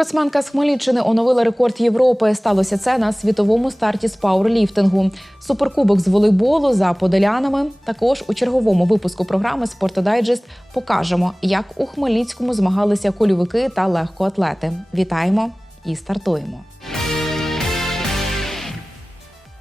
Спортсменка з Хмельниччини оновила рекорд Європи. Сталося це на світовому старті з пауерліфтингу. Суперкубок з волейболу за подолянами. Також у черговому випуску програми «Спортодайджест» покажемо, як у Хмельницькому змагалися кульовики та легкоатлети. Вітаємо і стартуємо.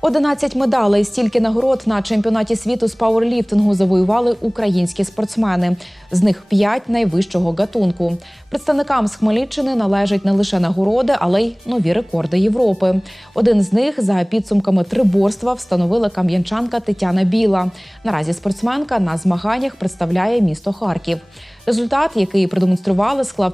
11 медалей, стільки нагород на чемпіонаті світу з пауерліфтингу завоювали українські спортсмени. З них 5 найвищого гатунку. Представникам з Хмельниччини належать не лише нагороди, але й нові рекорди Європи. Один з них за підсумками триборства встановила кам'янчанка Тетяна Біла. Наразі спортсменка на змаганнях представляє місто Харків. Результат, який продемонстрували, склав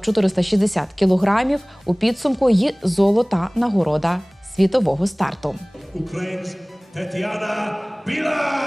460 кілограмів. У підсумку й золота нагорода світового старту. Українська Тетяна Біла!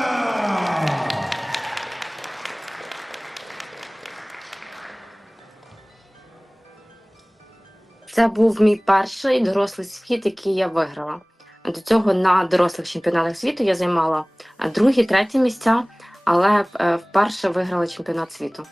Це був мій перший дорослий світ, який я виграла. До цього на дорослих чемпіонатах світу я займала е, другі, треті місця, але е, вперше виграла чемпіонат світу.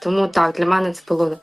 Тому так, для мене це було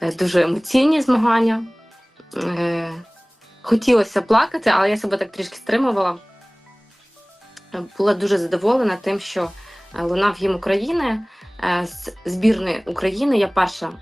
е, дуже емоційні змагання. Хотілося плакати, але я себе так трішки стримувала. Була дуже задоволена тим, що е, лунав гімн України е, з збірної України. Я перша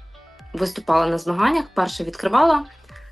виступала на змаганнях, перша відкривала,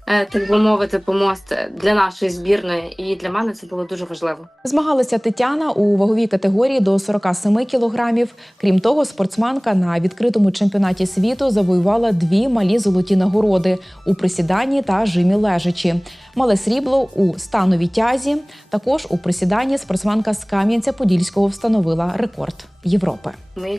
так би мовити, помост для нашої збірної, і для мене це було дуже важливо. Змагалася Тетяна у ваговій категорії до 47 кілограмів. Крім того, спортсменка на відкритому чемпіонаті світу завоювала дві малі золоті нагороди у присіданні та жимі лежачі. Мале срібло у становій тязі. Також у присіданні спортсменка з Кам'янця-Подільського встановила рекорд Європи. В моїй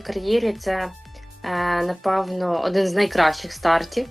кар'єрі це, е, напевно, один з найкращих стартів.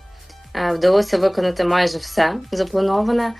Е, Вдалося виконати майже все заплановане. Е,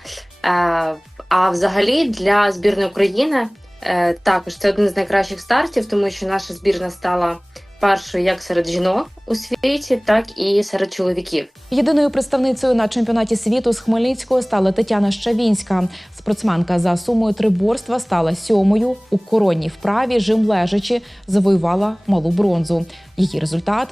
А взагалі для збірної України е, також це один з найкращих стартів, тому що наша збірна стала першою як серед жінок у світі, так і серед чоловіків. Єдиною представницею на чемпіонаті світу з Хмельницького стала Тетяна Щавінська. Спортсменка за сумою триборства стала сьомою у коронній вправі жим лежачі завоювала малу бронзу. Її результат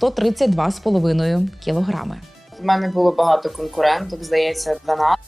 132,5 кілограми. В мене було багато конкуренток, здається, 12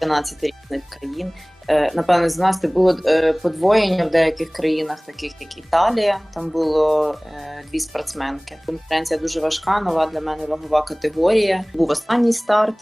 12 різних країн. Е, Напевно, з 12 було е, подвоєння в деяких країнах, таких як Італія. Там було е, дві спортсменки. Конкуренція дуже важка, нова для мене вагова категорія. Був останній старт.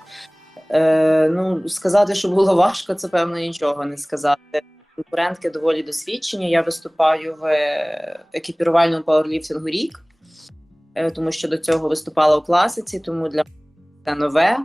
Ну, сказати, що було важко, це певно нічого не сказати. Конкурентки доволі досвідчені. Я виступаю в екіпірувальному пауерліфтингу рік, тому що до цього виступала у класиці, тому для це нове.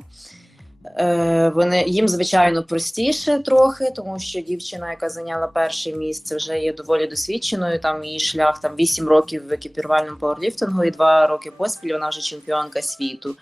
Е, Вони їм звичайно простіше трохи, тому що дівчина, яка зайняла перше місце, вже є доволі досвідченою. Там її шлях там 8 років в екіпірувальному пауерліфтингу і 2 роки поспіль. Вона вже чемпіонка світу.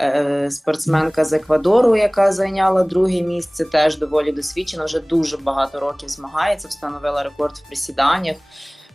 Е, Спортсменка з Еквадору, яка зайняла друге місце, теж доволі досвідчена. Вже дуже багато років змагається. Встановила рекорд в присіданнях.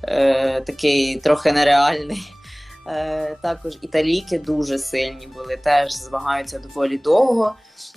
Е, Такий трохи нереальний. Е, Також італійки дуже сильні були, теж змагаються доволі довго.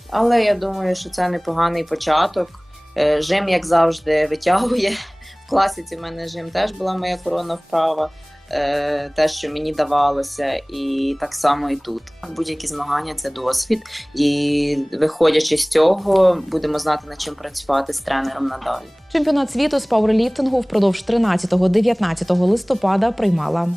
Але я думаю, що це непоганий початок. Е, Жим, як завжди, витягує. В класиці в мене жим теж була моя коронна вправа, е, те, що мені давалося, і так само і тут. Будь-які змагання це досвід. І виходячи з цього, будемо знати, над чим працювати з тренером надалі. Чемпіонат світу з пауерліфтингу впродовж 13-19 листопада приймала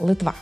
Литва.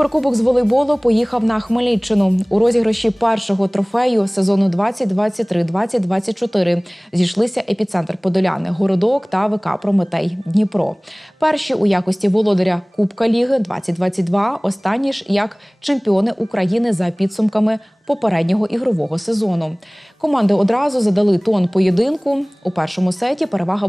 Суперкубок з волейболу поїхав на Хмельниччину. У розіграші першого трофею сезону 2023-2024 зійшлися епіцентр Подоляни, Городок та ВК Прометей Дніпро. Перші у якості володаря Кубка Ліги 2022, останні ж як чемпіони України за підсумками попереднього ігрового сезону. Команди одразу задали тон поєдинку. У першому сеті перевага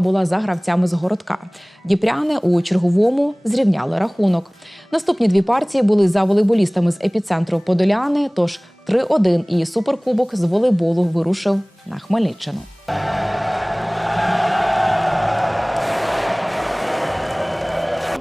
була за гравцями з городка. Діпряни у черговому зрівняли рахунок. Наступні дві партії були за волейболістами з епіцентру Подоляни. Тож 3-1 і суперкубок з волейболу вирушив на Хмельниччину.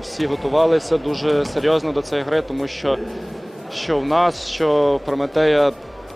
Всі готувалися дуже серйозно до цієї гри, тому що що в нас, що Прометея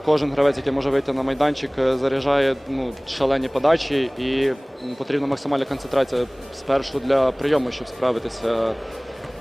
кожен гравець, який може вийти на майданчик, е, заряджає ну, шалені подачі і потрібна максимальна концентрація спершу для прийому, щоб справитися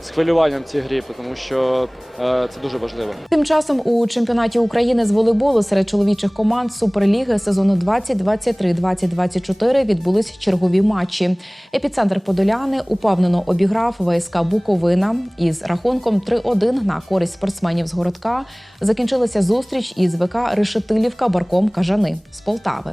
з хвилюванням в цій грі, тому що е, це дуже важливо. Тим часом у чемпіонаті України з волейболу серед чоловічих команд Суперліги сезону 2023-2024 відбулись чергові матчі. Епіцентр Подоляни упевнено обіграв ВСК Буковина із рахунком 3-1 на користь спортсменів з городка. Закінчилася зустріч із ВК Решетилівка Барком Кажани з Полтави.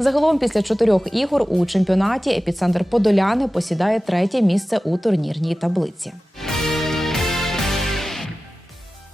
Загалом після чотирьох ігор у чемпіонаті епіцентр Подоляни посідає третє місце у турнірній таблиці.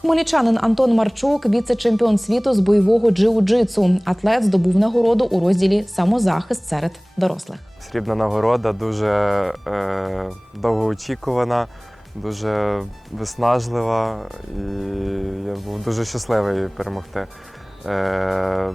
Хмельничанин Антон Марчук, віце-чемпіон світу з бойового джиу-джитсу. Атлет здобув нагороду у розділі самозахист серед дорослих. Срібна нагорода дуже е, довгоочікувана, дуже виснажлива, і я був дуже щасливий перемогти. Е,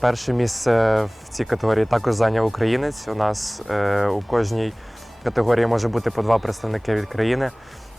перше місце в цій категорії також зайняв українець. У нас е, у кожній категорії може бути по два представники від країни.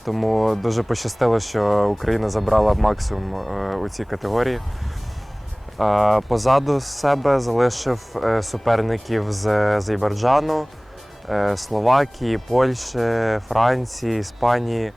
Тому дуже пощастило, що Україна забрала максимум е, у цій категорії. А Позаду себе залишив е, суперників з Азербайджану, е, Словакії, Польщі, Франції, Іспанії,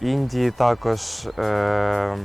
Індії також, е,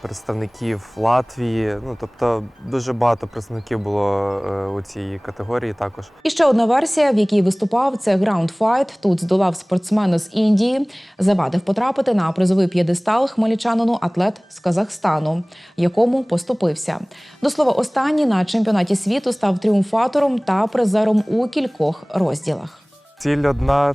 представників Латвії. Ну, тобто дуже багато представників було е, у цій категорії також. І ще одна версія, в якій виступав, це Fight. Тут здолав спортсмена з Індії, завадив потрапити на призовий п'єдестал хмельничанину атлет з Казахстану, якому поступився. До слова, останній на чемпіонаті світу став тріумфатором та призером у кількох розділах. Ціль одна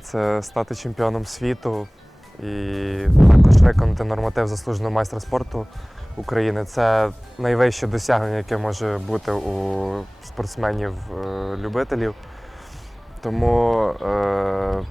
це стати чемпіоном світу і також виконати норматив заслуженого майстра спорту України. Це найвище досягнення, яке може бути у спортсменів-любителів. Тому е,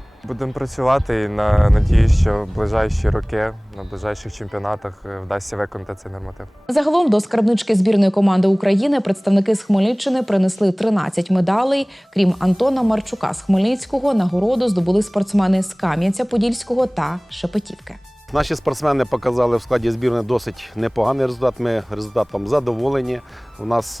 будемо працювати і на надію, що в ближайші роки на ближайших чемпіонатах е, вдасться виконати цей норматив. Загалом до скарбнички збірної команди України представники з Хмельниччини принесли 13 медалей. Крім Антона Марчука з Хмельницького, нагороду здобули спортсмени з Кам'янця-Подільського та Шепетівки. Наші спортсмени показали в складі збірної досить непоганий результат. Ми результатом задоволені. У нас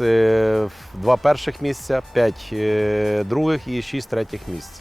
е, два перших місця, п'ять е, других і шість третіх місць.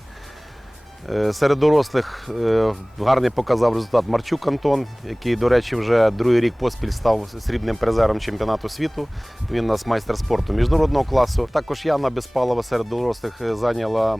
Е, Серед дорослих е, гарний показав результат Марчук Антон, який, до речі, вже другий рік поспіль став срібним призером чемпіонату світу. Він у нас майстер спорту міжнародного класу. Також Яна Безпалова серед дорослих е, зайняла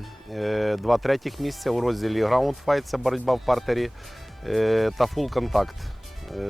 два третіх місця у розділі Ground Fight, це боротьба в партері та фул контакт.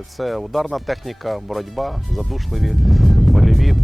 Це ударна техніка, боротьба, задушливі, больові.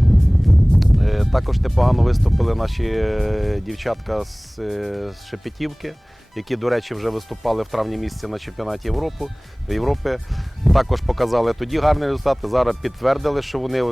Е, Також непогано виступили наші дівчатка з Шепетівки, які, до речі, вже виступали в травні місяці на чемпіонаті Європи. Європи. Також показали тоді гарні результати. Зараз підтвердили, що вони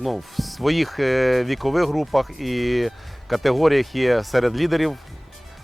ну, в своїх е, вікових групах і категоріях є серед лідерів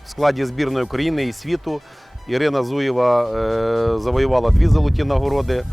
в складі збірної України і світу. Ірина Зуєва е, завоювала дві золоті нагороди,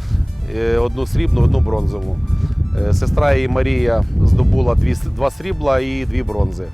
е, одну срібну, одну бронзову. Сестра її Марія здобула два срібла і дві бронзи.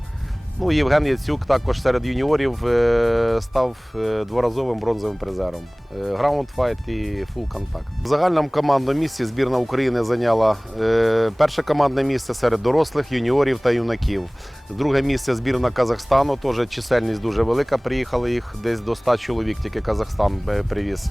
Ну, Євген Яцюк також серед юніорів е, став е, дворазовим бронзовим призером. Граундфайт і фул контакт. В загальному командному місці збірна України зайняла е, перше командне місце серед дорослих, юніорів та юнаків. Друге місце збірна Казахстану, теж чисельність дуже велика. Приїхали їх десь до 100 чоловік, тільки Казахстан е, привіз.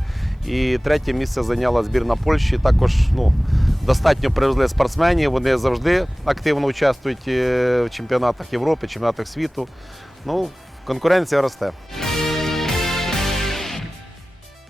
І третє місце зайняла збірна Польщі. Також ну, достатньо привезли спортсменів. Вони завжди активно участвують е, в чемпіонатах Європи, чемпіонатах світу. Ну, конкуренція росте.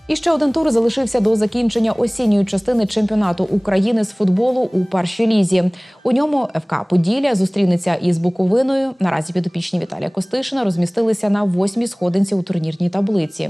І ще один тур залишився до закінчення осінньої частини чемпіонату України з футболу у першій лізі. У ньому ФК Поділля зустрінеться із Буковиною. Наразі підопічні Віталія Костишина розмістилися на восьмій сходинці у турнірній таблиці.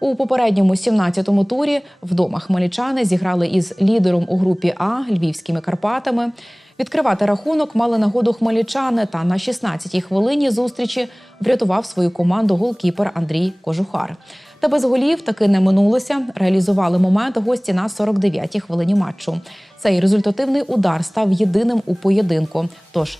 У попередньому 17-му турі вдома хмельничани зіграли із лідером у групі А львівськими Карпатами. Відкривати рахунок мали нагоду хмельничани, та на 16-й хвилині зустрічі врятував свою команду голкіпер Андрій Кожухар. Та без голів таки не минулося. Реалізували момент гості на 49-й хвилині матчу. Цей результативний удар став єдиним у поєдинку. Тож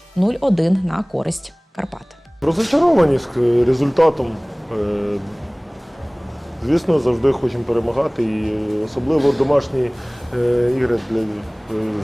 0-1 на користь Карпат. Розочаровані з результатом. Е, Звісно, завжди хочемо перемагати, і особливо домашні е, ігри для, е,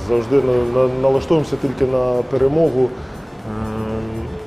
завжди на- на- налаштовуємося тільки на перемогу.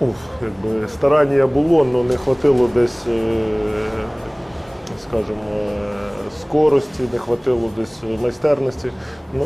Ну, якби старання було, але не вистачило десь скажімо, скорості, не хватило десь майстерності. Ну,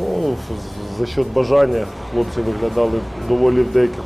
за счет бажання хлопці виглядали доволі в деяких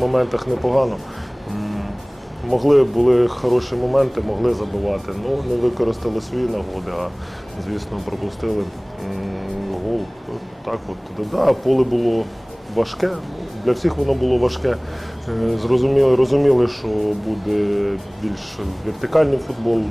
моментах, непогано. Могли, були хороші моменти, могли забивати. Ну, не використали свої нагоди, а звісно, пропустили гол. Так от, да, поле було важке. Для всіх воно було важке. Е, Зрозуміли, розуміли, що буде більш вертикальний футбол.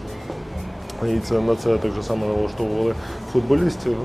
І це на це так же само налаштовували футболістів.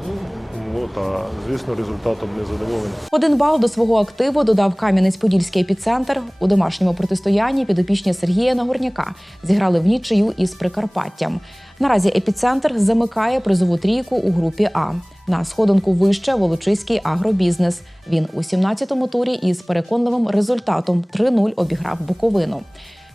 Ну, от, а звісно, результатом не задоволені. Один бал до свого активу додав Кам'янець-Подільський епіцентр. У домашньому протистоянні підопічні Сергія Нагорняка зіграли в нічию із Прикарпаттям. Наразі епіцентр замикає призову трійку у групі А. На сходинку вище Волочиський агробізнес. Він у 17-му турі із переконливим результатом 3-0 обіграв Буковину.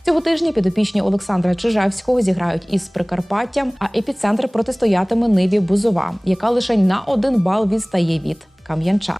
Цього тижня підопічні Олександра Чижевського зіграють із Прикарпаттям, а епіцентр протистоятиме Ниві Бузова, яка лише на один бал відстає від Кам'янча.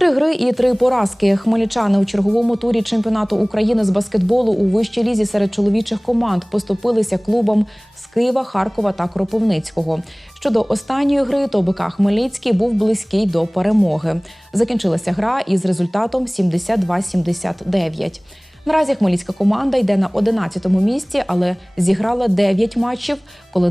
Три гри і три поразки. Хмельничани у черговому турі чемпіонату України з баскетболу у вищій лізі серед чоловічих команд поступилися клубам з Києва, Харкова та Кропивницького. Щодо останньої гри, то БК Хмельницький був близький до перемоги. Закінчилася гра із результатом 72-79. Наразі хмельницька команда йде на 11-му місці, але зіграла 9 матчів, коли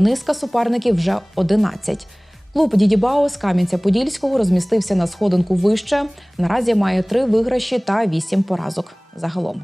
низка суперників вже 11. Клуб Дідібао з Кам'янця-Подільського розмістився на сходинку вище. Наразі має три виграші та вісім поразок загалом.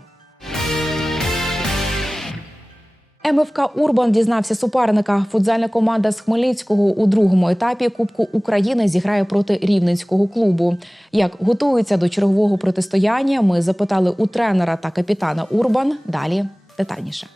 МФК Урбан дізнався суперника. Футзальна команда з Хмельницького у другому етапі Кубку України зіграє проти рівненського клубу. Як готуються до чергового протистояння, ми запитали у тренера та капітана Урбан. Далі детальніше.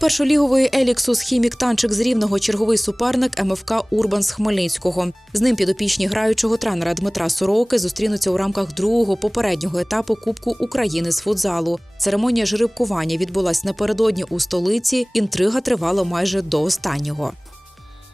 Першоліговий Еліксус Хімік Танчик з Рівного черговий суперник МФК Урбан з Хмельницького. З ним підопічні граючого тренера Дмитра Сороки зустрінуться у рамках другого попереднього етапу Кубку України з футзалу. Церемонія жеребкування відбулась напередодні у столиці. Інтрига тривала майже до останнього.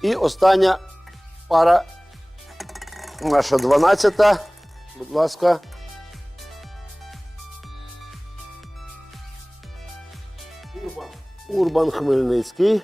І остання пара, наша 12-та, будь ласка. Урбан Хмельницький.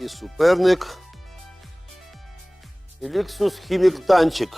І суперник. Еліксус Хімік Танчик.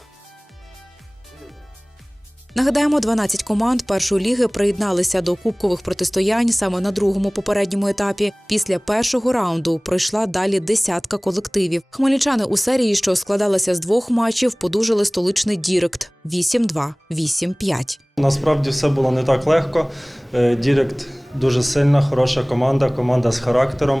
Нагадаємо, 12 команд першої ліги приєдналися до кубкових протистоянь саме на другому попередньому етапі. Після першого раунду пройшла далі десятка колективів. Хмельничани у серії, що складалася з двох матчів, подужали столичний Дірект 8-2, 8-5. Насправді все було не так легко. Е, Дірект дуже сильна, хороша команда, команда з характером.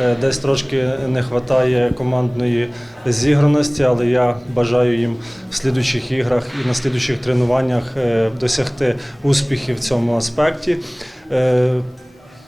Е, Десь трошки не вистачає командної зіграності, але я бажаю їм в слідучих іграх і на слідучих тренуваннях е, досягти успіхів в цьому аспекті. Е,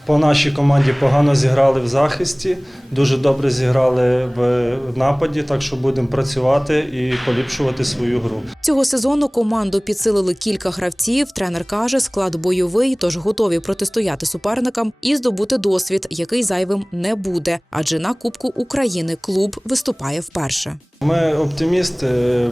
По нашій команді погано зіграли в захисті, дуже добре зіграли в нападі, так що будемо працювати і поліпшувати свою гру. Цього сезону команду підсилили кілька гравців. Тренер каже, склад бойовий, тож готові протистояти суперникам і здобути досвід, який зайвим не буде. Адже на Кубку України клуб виступає вперше. Ми оптимісти,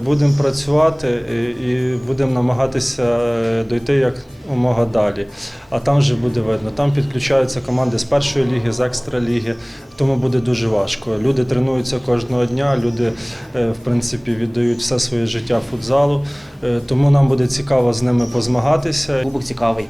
будемо працювати е, і будемо намагатися е, дойти як умога далі. А там вже буде видно. Там підключаються команди з першої ліги, з екстраліги, тому буде дуже важко. Люди тренуються кожного дня, люди е, в принципі віддають все своє життя футзалу. Е, Тому нам буде цікаво з ними позмагатися. Кубок цікавий.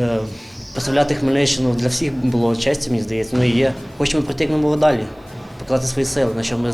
Е, Представляти Хмельниччину для всіх було честю, мені здається. Ну і є. Хочемо пройти далі, показати свої сили, на що ми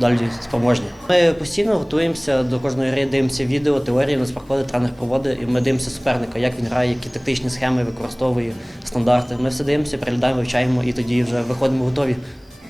далі спроможні. Ми постійно готуємося до кожної гри, дивимося відео, теорії, нас проходить, тренер проводить, і ми дивимося суперника, як він грає, які тактичні схеми використовує, стандарти. Ми все дивимося, переглядаємо, вивчаємо і тоді вже виходимо готові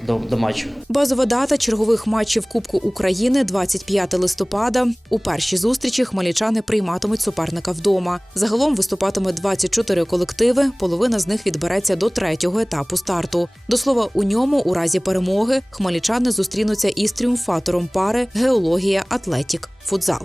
до, до матчу. Базова дата чергових матчів Кубку України 25 листопада. У першій зустрічі хмельничани прийматимуть суперника вдома. Загалом виступатиме 24 колективи. Половина з них відбереться до третього етапу старту. До слова, у ньому, у разі перемоги, хмельничани зустрінуться із тріумфатором пари геологія Атлетік Футзал.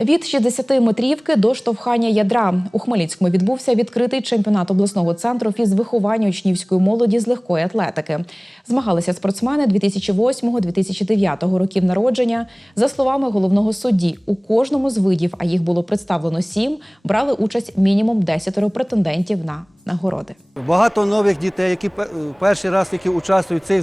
Від 60-метрівки до штовхання ядра у Хмельницькому відбувся відкритий чемпіонат обласного центру фізвиховання учнівської молоді з легкої атлетики. Змагалися спортсмени 2008-2009 років народження. За словами головного судді, у кожному з видів, а їх було представлено сім, брали участь мінімум 10 претендентів на нагороди. Багато нових дітей, які пе- перший раз які участвують в цих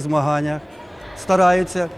змаганнях, стараються.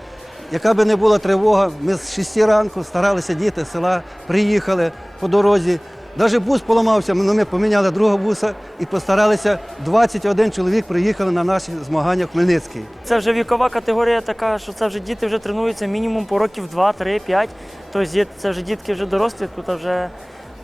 Яка би не була тривога, ми з 6 ранку старалися діти з села, приїхали по дорозі. Навіть бус поламався, але ми поміняли другого буса і постаралися. 21 чоловік приїхали на наші змагання в Хмельницький. Це вже вікова категорія така, що це вже діти вже тренуються мінімум по років 2, 3, 5. Тобто це вже дітки вже дорослі, тут вже,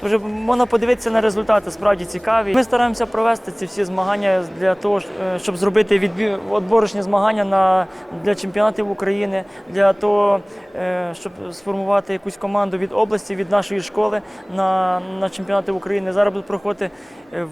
то вже можна подивитися на результати, справді цікаві. Ми стараємося провести ці всі змагання для того, е, щоб зробити відбі... відборочні змагання на... для чемпіонатів України, для того, е, щоб сформувати якусь команду від області, від нашої школи на, на чемпіонати України. Зараз будуть проходити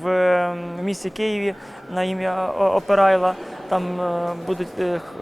в е, місті Києві на ім'я Операйла. Там буде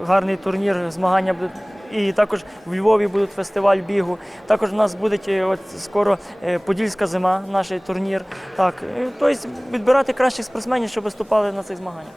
гарний турнір, змагання будуть. І також в Львові буде фестиваль бігу. Також у нас буде е, от скоро е, Подільська зима, наш турнір. Так, е, тобто відбирати кращих спортсменів, щоб виступали на цих змаганнях.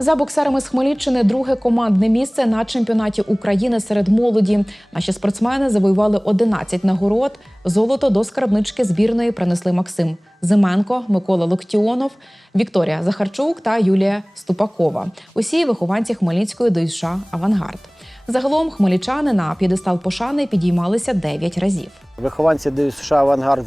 За боксерами з Хмельниччини друге командне місце на чемпіонаті України серед молоді. Наші спортсмени завоювали 11 нагород. Золото до скарбнички збірної принесли Максим Зименко, Микола Локтіонов, Вікторія Захарчук та Юлія Ступакова. Усі вихованці Хмельницької ДЮСШ Авангард. Загалом хмельничани на п'єдестал пошани підіймалися 9 разів. Вихованці ДЮСШ «Авангард»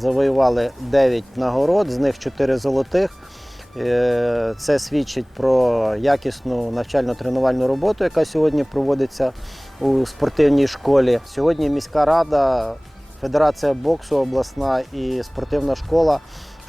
завоювали 9 нагород, з них 4 золотих. Е, Це свідчить про якісну навчально-тренувальну роботу, яка сьогодні проводиться у спортивній школі. Сьогодні міська рада, Федерація боксу обласна і спортивна школа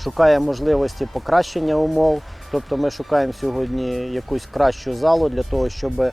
шукає можливості покращення умов. Тобто ми шукаємо сьогодні якусь кращу залу для того, щоб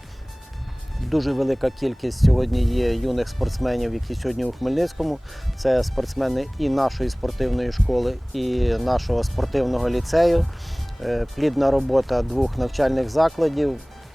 Дуже велика кількість сьогодні є юних спортсменів, які сьогодні у Хмельницькому. Це спортсмени і нашої спортивної школи, і нашого спортивного ліцею. Е, Плідна робота двох навчальних закладів,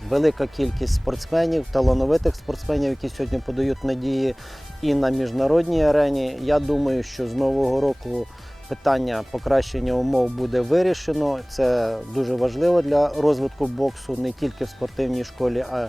велика кількість спортсменів, талановитих спортсменів, які сьогодні подають надії і на міжнародній арені. Я думаю, що з нового року питання покращення умов буде вирішено. Це дуже важливо для розвитку боксу не тільки в спортивній школі, а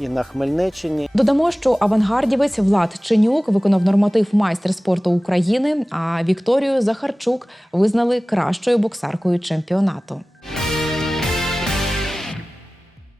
і на Хмельниччині. Додамо, що авангардівець Влад Чинюк виконав норматив майстер спорту України, а Вікторію Захарчук визнали кращою боксеркою чемпіонату.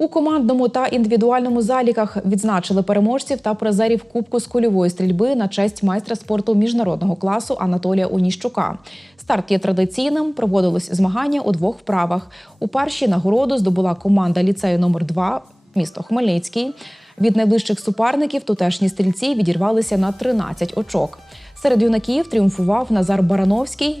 У командному та індивідуальному заліках відзначили переможців та призерів Кубку з кульової стрільби на честь майстра спорту міжнародного класу Анатолія Уніщука. Старт є традиційним. Проводилось змагання у двох вправах. У першій нагороду здобула команда ліцею номер 2 місто Хмельницький. Від найближчих суперників тутешні стрільці відірвалися на 13 очок. Серед юнаків тріумфував Назар Барановський,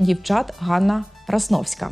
дівчат Ганна Расновська.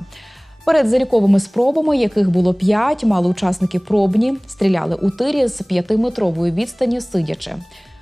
Перед заліковими спробами, яких було п'ять, мали учасники пробні, стріляли у тирі з п'ятиметрової відстані сидячи.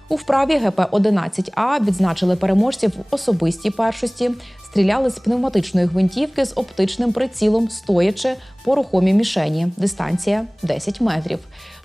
У вправі ГП-11А відзначили переможців в особистій першості, стріляли з пневматичної гвинтівки з оптичним прицілом, стоячи по рухомій мішені. Дистанція 10 метрів.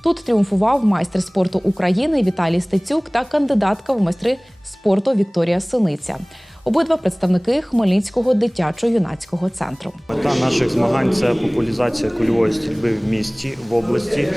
Тут тріумфував майстер спорту України Віталій Стецюк та кандидатка в майстри спорту Вікторія Синиця. Обидва представники Хмельницького дитячо-юнацького центру. Мета наших змагань це популяризація кульової стрільби в місті, в області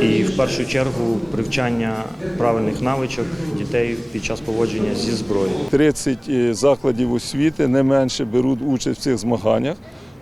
і в першу чергу привчання правильних навичок дітей під час поводження зі зброєю. 30 закладів освіти не менше беруть участь в цих змаганнях.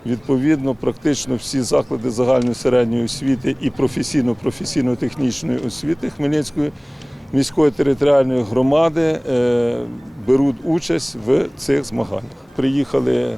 Відповідно, практично всі заклади загальної середньої освіти і професійно-професійно-технічної освіти Хмельницької міської територіальної громади е, беруть участь в цих змаганнях. Приїхали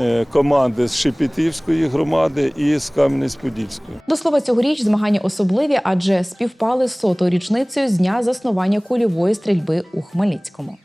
е, команди з Шепетівської громади і з Кам'янець-Подільської. До слова, цьогоріч змагання особливі, адже співпали з сотою річницею з дня заснування кульової стрільби у Хмельницькому.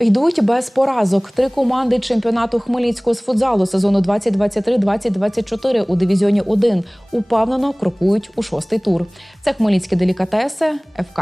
Йдуть без поразок. Три команди чемпіонату Хмельницького з футзалу сезону 2023-2024 у дивізіоні 1 упевнено крокують у шостий тур. Це хмельницькі делікатеси, ФК.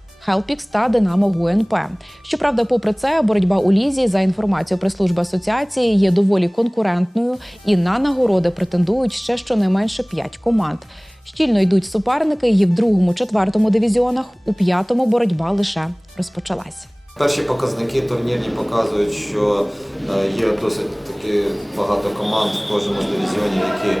Хелпікс та Динамо ГУНП. Щоправда, попри це, боротьба у лізі за інформацією прес-служби асоціації є доволі конкурентною, і на нагороди претендують ще щонайменше п'ять команд. Щільно йдуть суперники і в другому, четвертому дивізіонах. У п'ятому боротьба лише розпочалась. Перші показники турнірні показують, що е, є досить таки багато команд в кожному з дивізіонів, які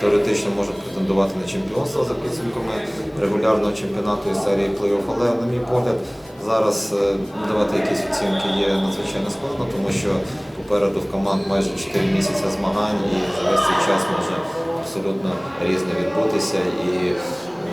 теоретично можуть претендувати на чемпіонство за підсумками регулярного чемпіонату і серії плей-офф. Але, на мій погляд, зараз е, давати якісь оцінки є надзвичайно складно, тому що попереду в команд майже 4 місяці змагань і за весь цей час може абсолютно різне відбутися. І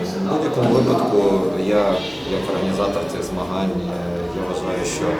в будь-якому випадку я, як організатор цих змагань, е, я вважаю, що е,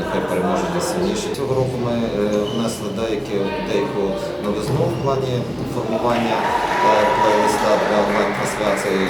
нехай переможе найсильніше. Цього року ми е, внесли деякі, деяку новизну в плані формування е, плейлиста для онлайн-трансляції.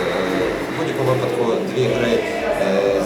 В будь-якому випадку дві гри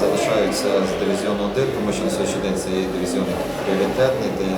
залишаються з дивізіону 1, тому що на сьогоднішній день це є дивізіон пріоритетний, де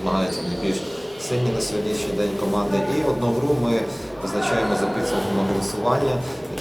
змагаються найбільш сильні на сьогоднішній день команди. І одну гру ми визначаємо за підсумками голосування,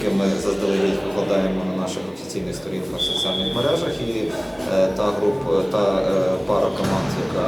яке ми заздалегідь викладаємо на наших офіційних сторінках в соціальних мережах. І е, та група, та е, пара команд, яка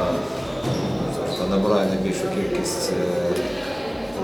м, набирає найбільшу кількість е,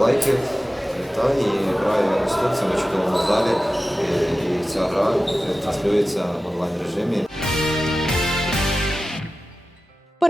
лайків, та і грає в цьому чудовому залі. І ця гра транслюється в онлайн режимі.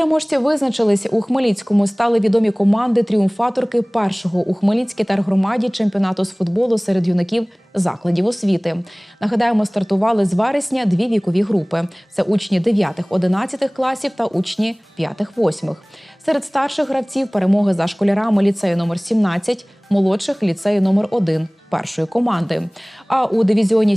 Переможці визначились у Хмельницькому. Стали відомі команди тріумфаторки першого у Хмельницькій тергромаді чемпіонату з футболу серед юнаків закладів освіти. Нагадаємо, стартували з вересня дві вікові групи: це учні 9-11 класів та учні 5-8. Серед старших гравців перемоги за школярами ліцею номер 17, молодших ліцею номер 1 першої команди. А у дивізіоні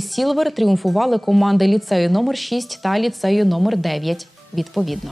Сілвер тріумфували команди ліцею номер 6 та ліцею номер 9 відповідно.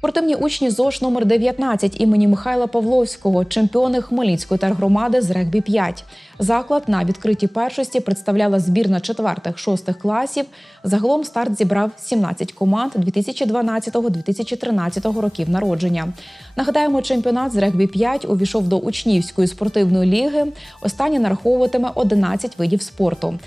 Спортивні учні ЗОШ номер 19 імені Михайла Павловського, чемпіони Хмельницької тергромади з регбі 5. Заклад на відкритій першості представляла збірна 4-6 класів. Загалом старт зібрав 17 команд 2012-2013 років народження. Нагадаємо, чемпіонат з регбі 5 увійшов до учнівської спортивної ліги. Останнє нараховуватиме 11 видів спорту.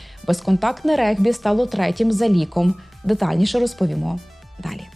Безконтактне регбі стало третім за ліком. Детальніше розповімо далі.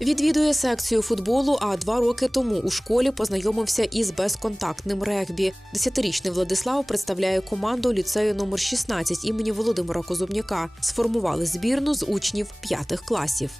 Відвідує секцію футболу, а два роки тому у школі познайомився із безконтактним регбі. Десятирічний Владислав представляє команду ліцею номер 16 імені Володимира Козубняка. Сформували збірну з учнів п'ятих класів.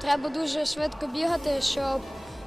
Треба дуже швидко бігати, щоб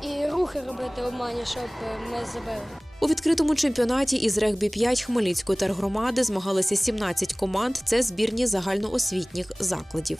і рухи робити обмані, щоб е, ми забили. У відкритому чемпіонаті із регбі 5 Хмельницької тергромади змагалися 17 команд. Це збірні загальноосвітніх закладів.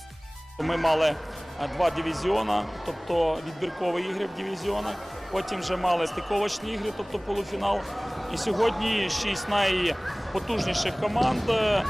Ми мали е, два дивізіона, тобто відбіркові ігри в дивізіонах. Потім вже мали стиковочні ігри, тобто полуфінал. І сьогодні шість найпотужніших команд е,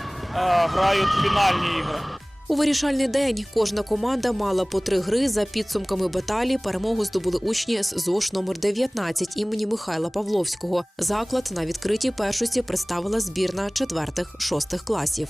грають фінальні ігри. У вирішальний день кожна команда мала по три гри за підсумками баталії. Перемогу здобули учні з ЗОШ номер 19 імені Михайла Павловського. Заклад на відкритій першості представила збірна четвертих-шостих класів.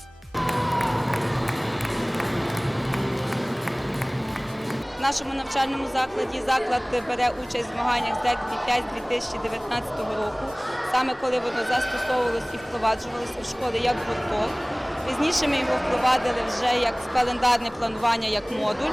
В нашому навчальному закладі заклад бере участь в змаганнях з регбі 5 з 2019 року, саме коли воно застосовувалось і впроваджувалося в школи як гурток. Пізніше ми його впровадили вже як в календарне планування, як модуль.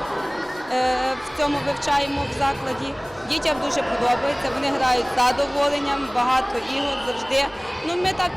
Е, В цьому вивчаємо в закладі. Дітям дуже подобається, вони грають задоволенням, багато ігор завжди. Ну, ми так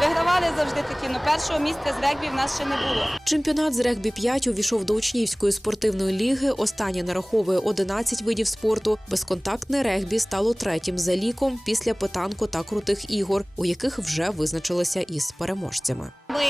вигравали завжди такі, але першого місця з регбі в нас ще не було. Чемпіонат з регбі 5 увійшов до учнівської спортивної ліги. Останнє нараховує 11 видів спорту. Безконтактне регбі стало третім за ліком після питанку та крутих ігор, у яких вже визначилися із переможцями. Ми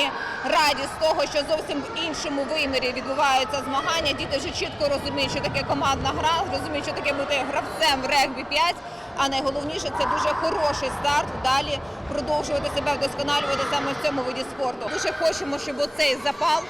раді з того, що зовсім в іншому вимірі відбуваються змагання. Діти вже чітко розуміють, що таке командна гра, розуміють, що таке бути гравцем в регбі 5. А найголовніше це дуже хороший старт далі продовжувати себе вдосконалювати саме в цьому виді спорту. Дуже хочемо, щоб оцей запал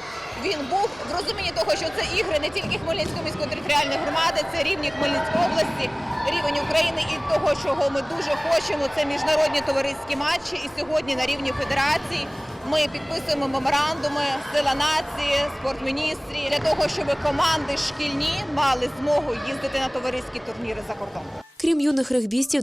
він був в розумінні того, що це ігри не тільки Хмельницької міської територіальної громади, це рівні Хмельницької області, рівень України і того, чого ми дуже хочемо, це міжнародні товариські матчі. І сьогодні на рівні федерації ми підписуємо меморандуми Сила нації, спортміністрі для того, щоб команди шкільні мали змогу їздити на товариські турніри за кордон. Крім юних регбістів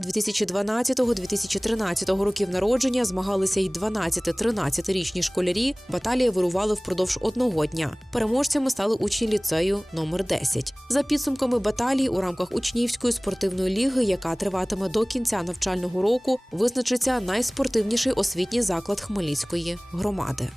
2012-2013 років народження змагалися й 12-13-річні школярі. Баталії вирували впродовж одного дня. Переможцями стали учні ліцею номер 10. За підсумками баталій у рамках учнівської спортивної ліги, яка триватиме до кінця навчального року, визначиться найспортивніший освітній заклад Хмельницької громади.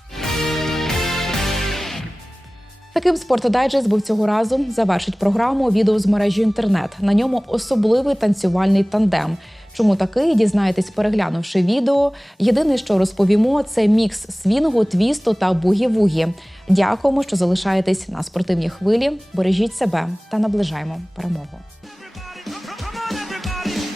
Таким спортодайджест був цього разу. Завершить програму відео з мережі інтернет. На ньому особливий танцювальний тандем. Чому такий, дізнаєтесь, переглянувши відео. Єдине, що розповімо, це мікс свінгу, твісту та бугі-вугі. Дякуємо, що залишаєтесь на спортивній хвилі. Бережіть себе та наближаємо перемогу.